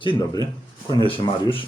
Dzień dobry, kłania się Mariusz.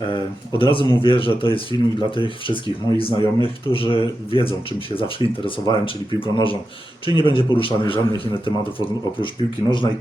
E, Od razu mówię, że to jest filmik dla tych wszystkich moich znajomych, którzy wiedzą, czym się zawsze interesowałem, czyli piłką nożną. Czyli nie będzie poruszanych żadnych innych tematów oprócz piłki nożnej,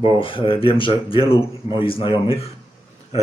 bo e, wiem, że wielu moich znajomych e,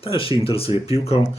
też się interesuje piłką,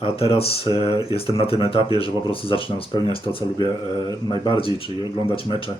a teraz jestem na tym etapie, że po prostu zaczynam spełniać to, co lubię najbardziej, czyli oglądać mecze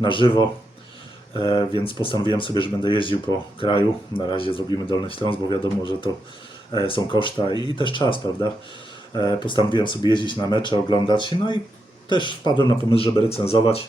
na żywo. E, więc postanowiłem sobie, że będę jeździł po kraju. Na razie zrobimy Dolny Śląsk, bo wiadomo, że to e, są koszta i też czas, prawda? E, postanowiłem sobie jeździć na mecze, oglądać, no i też wpadłem na pomysł, żeby recenzować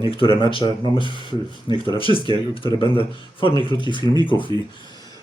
niektóre mecze, no my- niektóre wszystkie, które będę w formie krótkich filmików i,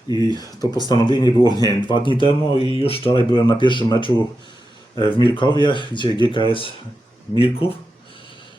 i to postanowienie było, nie wiem, dwa dni temu i już wczoraj byłem na pierwszym meczu w Mirkowie, gdzie GKS Mirków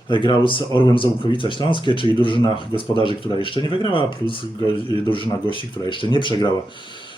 grał z Orłem Załkowice Śląskie, czyli drużyna gospodarzy, która jeszcze nie wygrała, plus go, drużyna gości, która jeszcze nie przegrała.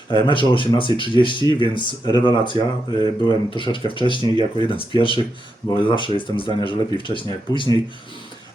E, Mecz o 18.30, więc rewelacja. E, Byłem troszeczkę wcześniej, jako jeden z pierwszych, bo zawsze jestem zdania, że lepiej wcześniej jak później.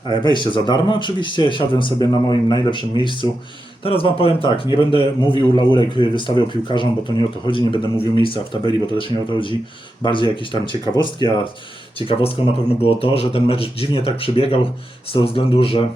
E, Wejście za darmo, oczywiście siadłem sobie na moim najlepszym miejscu. Teraz Wam powiem tak, nie będę mówił laurek wystawiał piłkarzom, bo to nie o to chodzi, nie będę mówił miejsca w tabeli, bo to też nie o to chodzi. Bardziej jakieś tam ciekawostki, a ciekawostką na pewno było to, że ten mecz dziwnie tak przebiegał z tego względu, że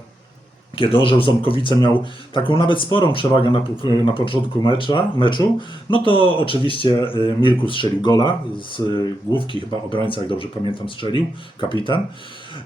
kiedy Orzeł Ząbkowice miał taką nawet sporą przewagę na, na początku mecza, meczu, no to oczywiście y, Milku strzelił gola z y, główki, chyba obrońca, jak dobrze pamiętam, strzelił, kapitan.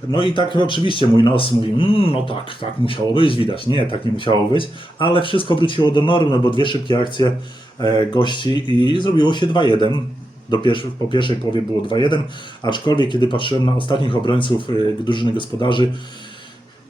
No i tak oczywiście mój nos mówi, mmm, no tak, tak musiało być, widać. Nie, tak nie musiało być, ale wszystko wróciło do normy, bo dwie szybkie akcje e, gości i zrobiło się 2-1. Do pierwszy, po pierwszej połowie było 2-1, aczkolwiek kiedy patrzyłem na ostatnich obrońców y, drużyny gospodarzy,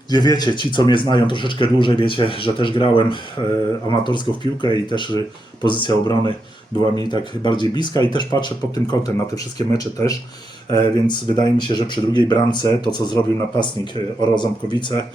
gdzie wiecie, ci co mnie znają troszeczkę dłużej, wiecie, że też grałem e, amatorsko w piłkę i też e, pozycja obrony była mi tak bardziej bliska i też patrzę pod tym kątem na te wszystkie mecze też, e, więc wydaje mi się, że przy drugiej bramce to co zrobił napastnik e, Oro Ząbkowice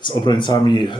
z obrońcami e,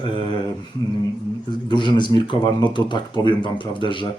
mm, drużyny z Mirkowa, no to tak powiem Wam prawdę, że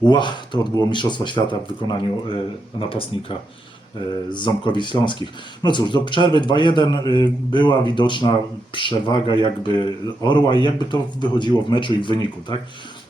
ła, to było Mistrzostwo Świata w wykonaniu e, napastnika z Ząbkowic Śląskich. No cóż, do przerwy 2-1 y, była widoczna przewaga jakby Orła i jakby to wychodziło w meczu i w wyniku, tak?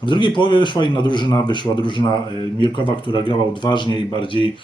W drugiej połowie wyszła inna drużyna, wyszła drużyna y, Mirkowa, która grała odważniej bardziej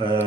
e,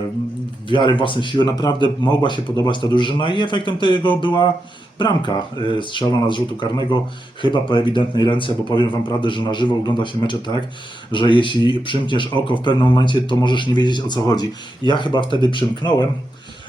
wiary w własne siły. Naprawdę mogła się podobać ta drużyna i efektem tego była bramka y, strzelona z rzutu karnego, chyba po ewidentnej ręce, bo powiem Wam prawdę, że na żywo ogląda się mecze tak, że jeśli przymkniesz oko w pewnym momencie, to możesz nie wiedzieć o co chodzi. Ja chyba wtedy przymknąłem,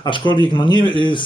aczkolwiek no nie,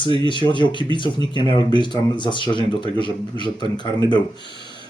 jeśli chodzi o kibiców, nikt nie miał jakby tam zastrzeżeń do tego, że, że ten karny był.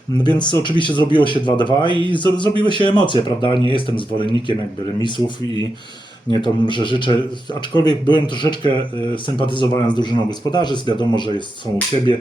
No Więc oczywiście zrobiło się 2-2 i zrobiły się emocje, prawda? Nie jestem zwolennikiem jakby remisów i nie to, że życzę, aczkolwiek byłem troszeczkę e, sympatyzowałem z drużyną gospodarzy, wiadomo, że jest, są u siebie,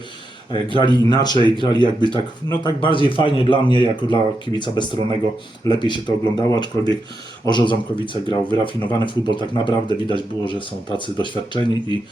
e, grali inaczej, grali jakby tak, no tak bardziej fajnie dla mnie, jako dla kibica bezstronnego, lepiej się to oglądało, aczkolwiek Orzeł Ząbkowice grał wyrafinowany futbol, tak naprawdę widać było, że są tacy doświadczeni i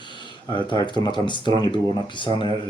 tak jak to na tam stronie było napisane, y,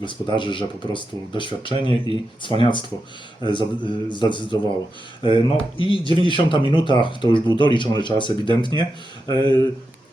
gospodarzy, że po prostu doświadczenie i cwaniactwo e, za- y, zdecydowało. E, No i 90 minuta, to już był doliczony czas ewidentnie, e,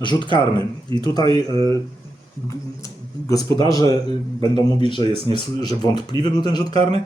rzut karny. I tutaj gospodarze y, będą mówić, że jest że wątpliwy był ten rzut karny.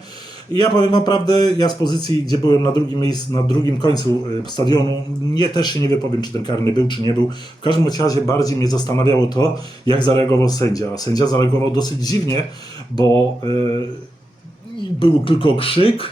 Ja powiem naprawdę, ja z pozycji, gdzie byłem na drugim miejscu, na drugim końcu y, stadionu, nie też się nie wypowiem, czy ten karny był, czy nie był. W każdym razie bardziej mnie zastanawiało to, jak zareagował sędzia. Sędzia zareagował dosyć dziwnie, bo y, był tylko krzyk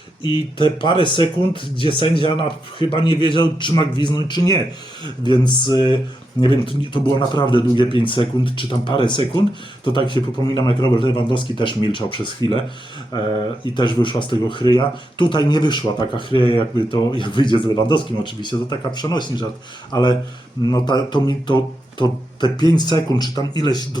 i te parę sekund, gdzie sędzia na, chyba nie wiedział, czy ma gwiznąć, czy nie. Więc y, nie wiem, to, to było naprawdę długie 5 sekund, czy tam parę sekund. To tak się przypominam, jak Robert Lewandowski też milczał przez chwilę e, i też wyszła z tego chryja. Tutaj nie wyszła taka chryja, jakby to, jak wyjdzie z Lewandowskim oczywiście, to taka przenośni żart, ale no ta, to, mi, to, to te 5 sekund, czy tam ileś do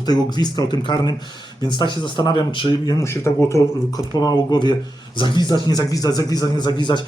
tego gwizdka o tym karnym, więc tak się zastanawiam, czy mu się tak było to kotpowało głowie, zagwizdać, nie zagwizdać, zagwizdać, nie zagwizdać.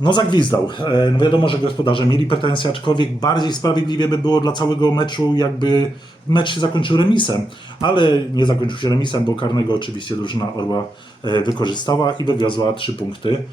No zagwizdał. E, No wiadomo, że gospodarze mieli pretensje, aczkolwiek bardziej sprawiedliwie by było dla całego meczu, jakby mecz się zakończył remisem. Ale nie zakończył się remisem, bo karnego oczywiście drużyna Orła e, wykorzystała i wywiozła trzy punkty.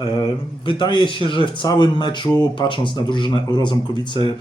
E, Wydaje się, że w całym meczu, patrząc na drużynę Orła Ząbkowice,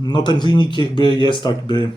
no ten wynik jakby jest jakby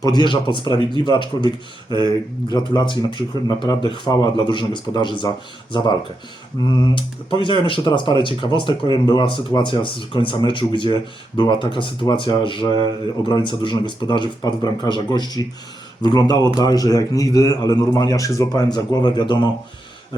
podjeżdża pod sprawiedliwe, aczkolwiek e, gratulacje, na przykład naprawdę chwała dla drużyny gospodarzy za, za walkę. Mm, powiedziałem jeszcze teraz parę ciekawostek, powiem, była sytuacja z końca meczu, gdzie była taka sytuacja, że obrońca drużyny gospodarzy wpadł w bramkarza gości. Wyglądało tak, że jak nigdy, ale normalnie aż się złapałem za głowę, wiadomo, e,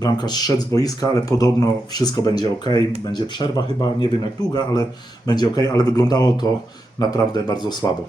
bramkarz szedł z boiska, ale podobno wszystko będzie ok, będzie przerwa chyba, nie wiem jak długa, ale będzie ok, ale wyglądało to naprawdę bardzo słabo.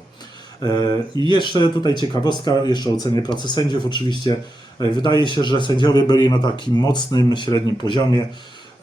E, I jeszcze tutaj ciekawostka, jeszcze o ocenie pracy sędziów. Oczywiście e, wydaje się, że sędziowie byli na takim mocnym, średnim poziomie.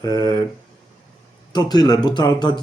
E, To tyle, bo ta, ta,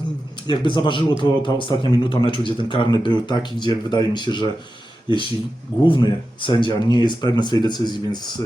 jakby zaważyło to ta ostatnia minuta meczu, gdzie ten karny był taki, gdzie wydaje mi się, że jeśli główny sędzia nie jest pewny swojej decyzji, więc,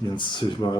więc chyba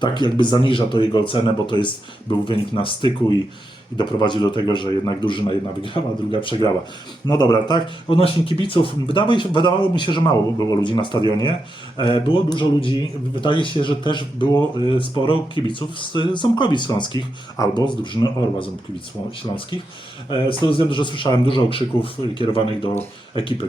tak jakby zaniża to jego ocenę, bo to jest, był wynik na styku i, i doprowadził do tego, że jednak drużyna jedna wygrała, druga przegrała. No dobra, tak. Odnośnie kibiców, wydawało, się, wydawało mi się, że mało było ludzi na stadionie. E, Było dużo ludzi, wydaje się, że też było e, sporo kibiców z e, Ząbkowic Śląskich albo z drużyny Orła Ząbkowic Śląskich. Z tego względu, że słyszałem dużo okrzyków kierowanych do ekipy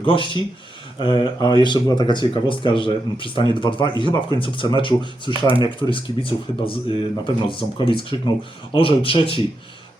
gości. E, A jeszcze była taka ciekawostka, że mm, przy stanie 2-2 i chyba w końcówce meczu słyszałem, jak któryś z kibiców, chyba z, y, na pewno z Ząbkowic, krzyknął orzeł trzeci.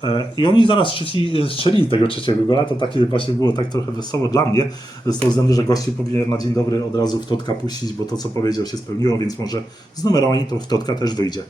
E, I oni zaraz trzeci, strzelili tego trzeciego gola, to takie właśnie było tak trochę wesoło dla mnie, z tego względu, że gości powinien na dzień dobry od razu w Totka puścić, bo to co powiedział się spełniło, więc może z numerami to w Totka też wyjdzie.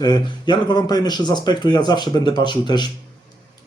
E, Ja tylko wam powiem jeszcze z aspektu, ja zawsze będę patrzył też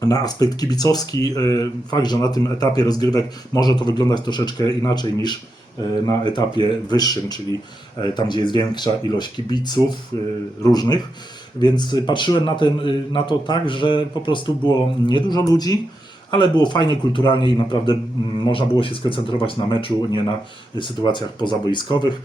na aspekt kibicowski. y, Fakt, że na tym etapie rozgrywek może to wyglądać troszeczkę inaczej niż y, na etapie wyższym, czyli y, tam, gdzie jest większa ilość kibiców różnych. Więc patrzyłem na, ten, na to tak, że po prostu było niedużo ludzi, ale było fajnie, kulturalnie i naprawdę mm, można było się skoncentrować na meczu, nie na sytuacjach pozaboiskowych.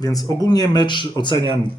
Więc ogólnie mecz oceniam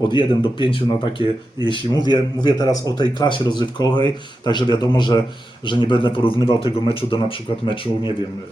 od 1 do 5 na takie, jeśli mówię, mówię teraz o tej klasie rozrywkowej, także wiadomo, że, że nie będę porównywał tego meczu do na przykład meczu, nie wiem, y,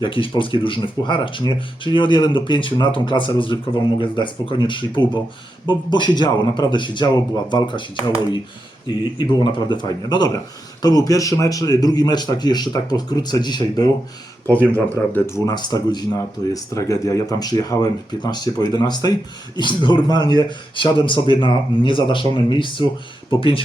jakiejś polskiej drużyny w pucharach, czy nie. Czyli od 1 do 5 na tą klasę rozrywkową mogę dać spokojnie 3,5, bo, bo, bo się działo, naprawdę się działo, była walka, się działo i, i, i było naprawdę fajnie. No dobra, to był pierwszy mecz, drugi mecz taki jeszcze tak pokrótce dzisiaj był. Powiem Wam prawdę, 12 godzina to jest tragedia. Ja tam przyjechałem 15 po 11 i normalnie siadłem sobie na niezadaszonym miejscu. Po 5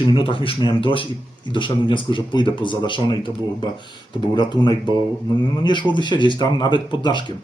minutach już miałem dość i, i doszedłem do wniosku, że pójdę po zadaszone i to był chyba to był ratunek, bo no, no nie szło wysiedzieć tam nawet pod daszkiem.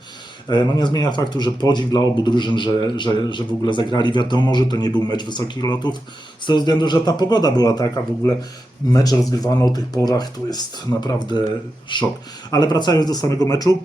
E, No nie zmienia faktu, że podziw dla obu drużyn, że, że, że w ogóle zagrali. Wiadomo, że to nie był mecz wysokich lotów, z tego względu, że ta pogoda była taka, w ogóle mecz rozgrywany o tych porach to jest naprawdę szok. Ale wracając do samego meczu,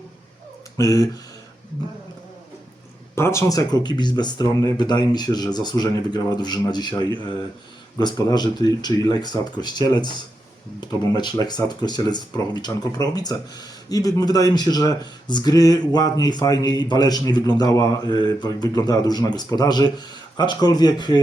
y, patrząc jako kibic bezstronny, wydaje mi się, że zasłużenie wygrała drużyna dzisiaj e, gospodarzy, czyli Leksat Kościelec. To był mecz Leksat Kościelec z Prochowiczanką Prochowice. I wy- wydaje mi się, że z gry ładniej, fajniej, waleczniej wyglądała, e, wyglądała drużyna gospodarzy. Aczkolwiek, e,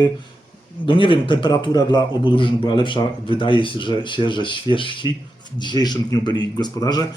no nie wiem, temperatura dla obu drużyn była lepsza. Wydaje się, że, się, że świeżsi w dzisiejszym dniu byli gospodarze.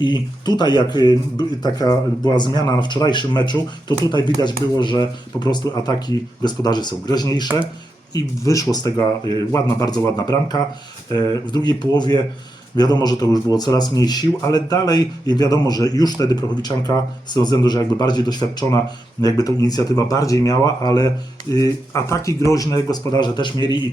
I tutaj jak y, taka była zmiana na wczorajszym meczu, to tutaj widać było, że po prostu ataki gospodarzy są groźniejsze i wyszło z tego y, ładna, bardzo ładna bramka. E, W drugiej połowie wiadomo, że to już było coraz mniej sił, ale dalej wiadomo, że już wtedy Prochowiczanka z tego względu, że jakby bardziej doświadczona, jakby tą inicjatywę bardziej miała, ale y, ataki groźne gospodarze też mieli i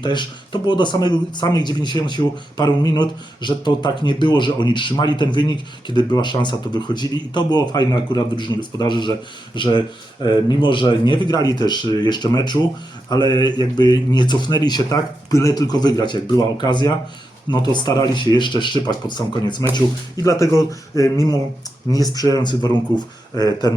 też to było do samego, samych 90 paru minut, że to tak nie było, że oni trzymali ten wynik, kiedy była szansa to wychodzili i to było fajne akurat w drużynie gospodarzy, że, że e, mimo, że nie wygrali też e, jeszcze meczu, ale jakby nie cofnęli się tak, byle tylko wygrać, jak była okazja, no to starali się jeszcze szczypać pod sam koniec meczu i dlatego e, mimo niesprzyjających warunków e, ten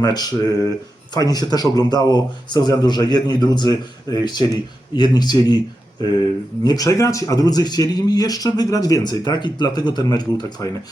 mecz e, fajnie się też oglądało z tego względu, że jedni i drudzy chcieli, jedni chcieli nie przegrać, a drudzy chcieli jeszcze wygrać więcej, tak? I dlatego ten mecz był tak fajny.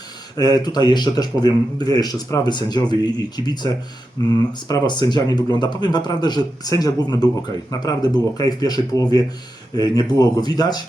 Tutaj jeszcze też powiem dwie jeszcze sprawy, sędziowie i kibice. Mm, Sprawa z sędziami wygląda, powiem naprawdę, że sędzia główny był ok. Naprawdę był ok. W pierwszej połowie nie było go widać.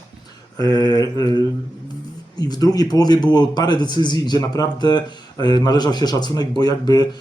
E, e, I w drugiej połowie było parę decyzji, gdzie naprawdę e, należał się szacunek, bo jakby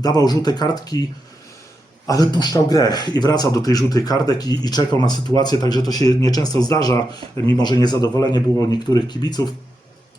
dawał żółte kartki, ale puszczał grę i wracał do tych żółtych kartek i, i czekał na sytuację, także to się nieczęsto zdarza, mimo że niezadowolenie było niektórych kibiców.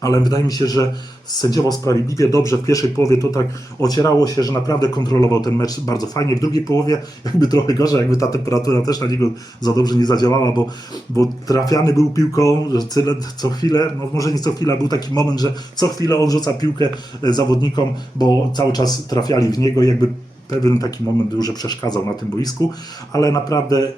Ale wydaje mi się, że sędziował sprawiedliwie, dobrze. W pierwszej połowie to tak ocierało się, że naprawdę kontrolował ten mecz bardzo fajnie. W drugiej połowie jakby trochę gorzej, jakby ta temperatura też na niego za dobrze nie zadziałała, bo, bo trafiany był piłką, że co chwilę, no może nie co chwilę, był taki moment, że co chwilę on rzuca piłkę e, zawodnikom, bo cały czas trafiali w niego, jakby pewien taki moment był, że przeszkadzał na tym boisku, ale naprawdę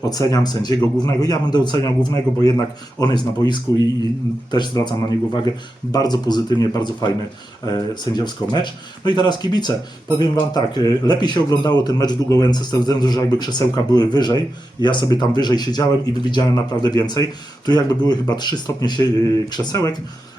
oceniam sędziego głównego. Ja będę oceniał głównego, bo jednak on jest na boisku i, i też zwracam na niego uwagę. Bardzo pozytywnie, bardzo fajny e, sędziowsko mecz. No i teraz kibice. Powiem Wam tak, e, lepiej się oglądało ten mecz w Długołęce z tego względu, że jakby krzesełka były wyżej. Ja sobie tam wyżej siedziałem i widziałem naprawdę więcej. Tu jakby były chyba 3 stopnie się, e, krzesełek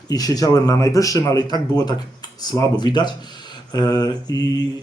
i siedziałem na najwyższym, ale i tak było tak słabo widać. E, I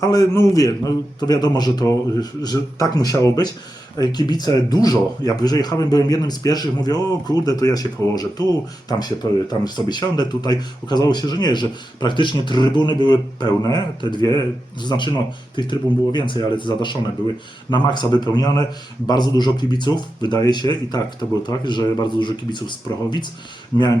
ale no mówię, no to wiadomo, że to, że tak musiało być. E, Kibice dużo, ja wyżej jechałem, byłem jednym z pierwszych, mówię, o kurde, to ja się położę tu, tam, się, tam sobie siądę, tutaj. Okazało się, że nie, że praktycznie trybuny były pełne, te dwie, to znaczy no, tych trybun było więcej, ale te zadaszone były na maksa wypełnione, bardzo dużo kibiców, wydaje się, i tak, to było tak, że bardzo dużo kibiców z Prochowic, miałem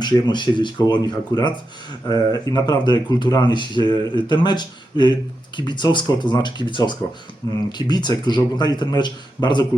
przyjemność siedzieć koło nich akurat. E, i naprawdę kulturalnie się, ten mecz y, kibicowsko, to znaczy kibicowsko, mm, kibice, którzy oglądali ten mecz bardzo kulturalnie,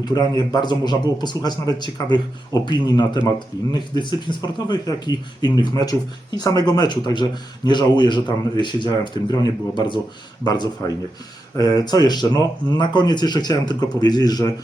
bardzo można było posłuchać nawet ciekawych opinii na temat innych dyscyplin sportowych, jak i innych meczów i samego meczu, także nie żałuję, że tam siedziałem w tym gronie, było bardzo, bardzo fajnie. E, Co jeszcze? No, na koniec jeszcze chciałem tylko powiedzieć, że e,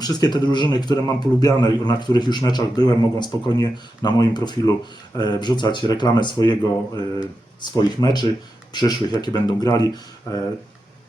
wszystkie te drużyny, które mam polubiane, na których już meczach byłem, mogą spokojnie na moim profilu e, wrzucać reklamę swojego, swoich meczy przyszłych, jakie będą grali.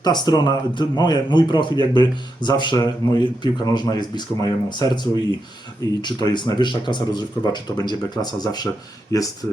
Ta strona, moje, mój profil jakby zawsze moje, piłka nożna jest blisko mojemu sercu i, i czy to jest najwyższa klasa rozrywkowa, czy to będzie B klasa, zawsze jest e,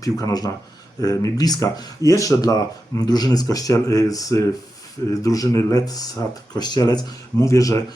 piłka nożna e, mi bliska. I jeszcze dla mm, drużyny z, kościel, e, z e, drużyny Letsat Kościelec. Mówię, że e,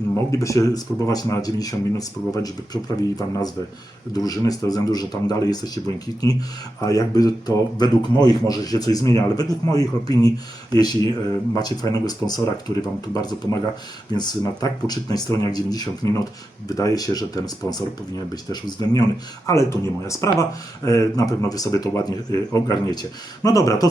mogliby się spróbować na 90 minut spróbować, żeby poprawili Wam nazwę drużyny. Z tego względu, że tam dalej jesteście błękitni, a jakby to według moich może się coś zmienia, ale według moich opinii, jeśli e, macie fajnego sponsora, który Wam tu bardzo pomaga, więc na tak poczytnej stronie jak 90 minut wydaje się, że ten sponsor powinien być też uwzględniony, ale to nie moja sprawa, e, na pewno Wy sobie to ładnie ogarniecie. No dobra, to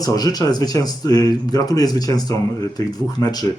co, życzę zwycięstw, e, gratuluję zwycięzcom e, tych dwóch meczy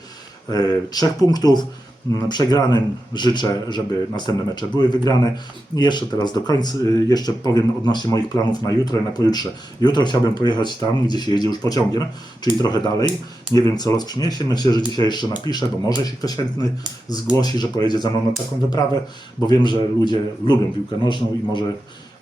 e, trzech punktów. Mm, Przegranym życzę, żeby następne mecze były wygrane. I jeszcze teraz do końca, y, jeszcze powiem odnośnie moich planów na jutro i na pojutrze. Jutro chciałbym pojechać tam, gdzie się jedzie już pociągiem, czyli trochę dalej. Nie wiem, co los przyniesie. Myślę, że dzisiaj jeszcze napiszę, bo może się ktoś chętny zgłosi, że pojedzie ze mną na taką wyprawę, bo wiem, że ludzie lubią piłkę nożną i może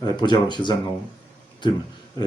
e, podzielą się ze mną tym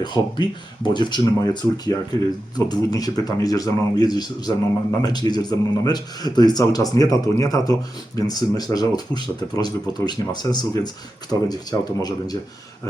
hobby, bo dziewczyny, moje córki, jak e, od dwóch dni się pytam, jedziesz ze mną, jedziesz ze mną na mecz, jedziesz ze mną na mecz, to jest cały czas nie tato, nie tato, więc myślę, że odpuszczę te prośby, bo to już nie ma sensu, więc kto będzie chciał, to może będzie, e, e,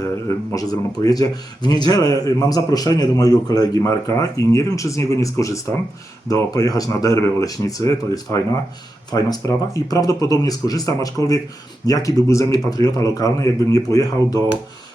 może ze mną pojedzie. W niedzielę e, mam zaproszenie do mojego kolegi Marka i nie wiem, czy z niego nie skorzystam, do pojechać na derby Oleśnicy, to jest fajna, fajna sprawa i prawdopodobnie skorzystam, aczkolwiek jaki by był ze mnie patriota lokalny, jakbym nie pojechał do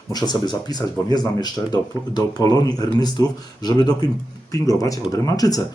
muszę sobie zapisać, bo nie znam jeszcze, do, do Polonii Ernystów, żeby dopingować Odrę Malczycę.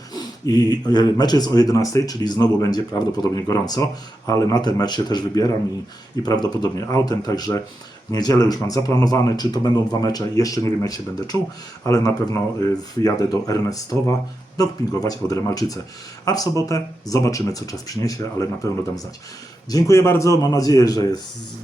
I e, mecz jest o 11, czyli znowu będzie prawdopodobnie gorąco, ale na ten mecz się też wybieram i, i prawdopodobnie autem, także w niedzielę już mam zaplanowane, czy to będą dwa mecze, jeszcze nie wiem jak się będę czuł, ale na pewno y, jadę do Ernestowa dopingować Odrę Malczycę. A w sobotę zobaczymy, co czas przyniesie, ale na pewno dam znać. Dziękuję bardzo, mam nadzieję, że jest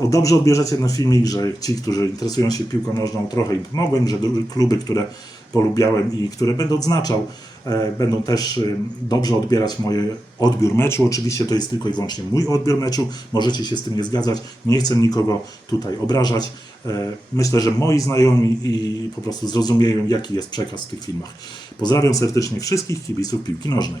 dobrze odbierzecie ten filmik, że ci, którzy interesują się piłką nożną, trochę im pomogłem, że kluby, które polubiałem i które będę odznaczał, e, będą też e, dobrze odbierać moje odbiór meczu. Oczywiście to jest tylko i wyłącznie mój odbiór meczu, możecie się z tym nie zgadzać, nie chcę nikogo tutaj obrażać. E, myślę, że moi znajomi i po prostu zrozumieją, jaki jest przekaz w tych filmach. Pozdrawiam serdecznie wszystkich kibiców piłki nożnej.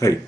Hej!